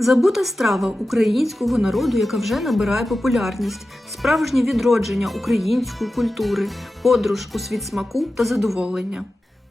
Забута страва українського народу, яка вже набирає популярність, справжнє відродження української культури, подорож у світ смаку та задоволення.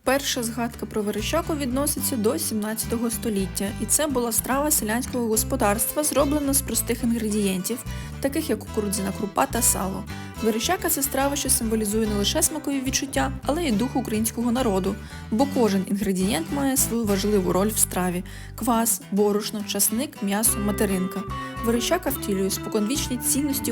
Перша згадка про верещаку відноситься до 17 століття, і це була страва селянського господарства, зроблена з простих інгредієнтів, таких як кукурудзяна крупа та сало. Верещака це страва, що символізує не лише смакові відчуття, але й дух українського народу, бо кожен інгредієнт має свою важливу роль в страві: квас, борошно, часник, м'ясо, материнка. Верещака втілює споконвічні цінності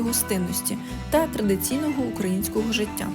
гостинності та традиційного українського життя.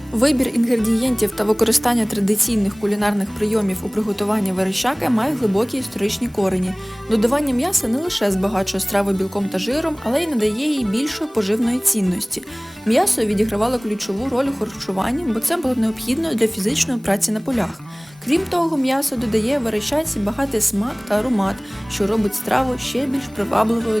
Вибір інгредієнтів та використання традиційних кулінарних прийомів у приготуванні верещаки має глибокі історичні корені. Додавання м'яса не лише збагачує страву білком та жиром, але й надає їй більшої поживної цінності. М'ясо відігравало ключову роль у харчуванні, бо це було необхідно для фізичної праці на полях. Крім того, м'ясо додає верещаці багатий смак та аромат, що робить страву ще більш привабливою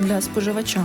для споживача.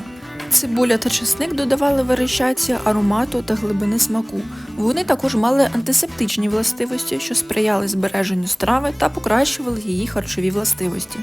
Цибуля та чесник додавали верещаці аромату та глибини смаку. Вони також мали антисептичні властивості, що сприяли збереженню страви та покращували її харчові властивості.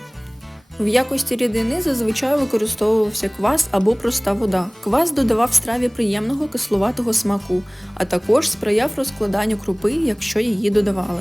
В якості рідини зазвичай використовувався квас або проста вода. Квас додавав страві приємного кисловатого смаку, а також сприяв розкладанню крупи, якщо її додавали.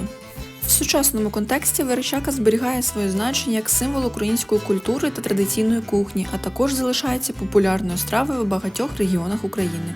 В сучасному контексті верещака зберігає своє значення як символ української культури та традиційної кухні, а також залишається популярною стравою в багатьох регіонах України.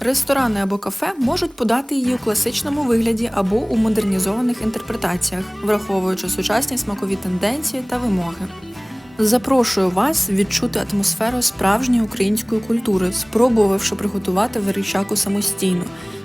Ресторани або кафе можуть подати її у класичному вигляді або у модернізованих інтерпретаціях, враховуючи сучасні смакові тенденції та вимоги. Запрошую вас відчути атмосферу справжньої української культури, спробувавши приготувати верещаку самостійно.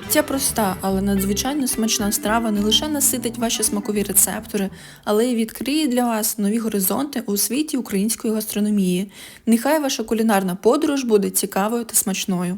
Ця проста, але надзвичайно смачна страва не лише наситить ваші смакові рецептори, але й відкриє для вас нові горизонти у світі української гастрономії. Нехай ваша кулінарна подорож буде цікавою та смачною.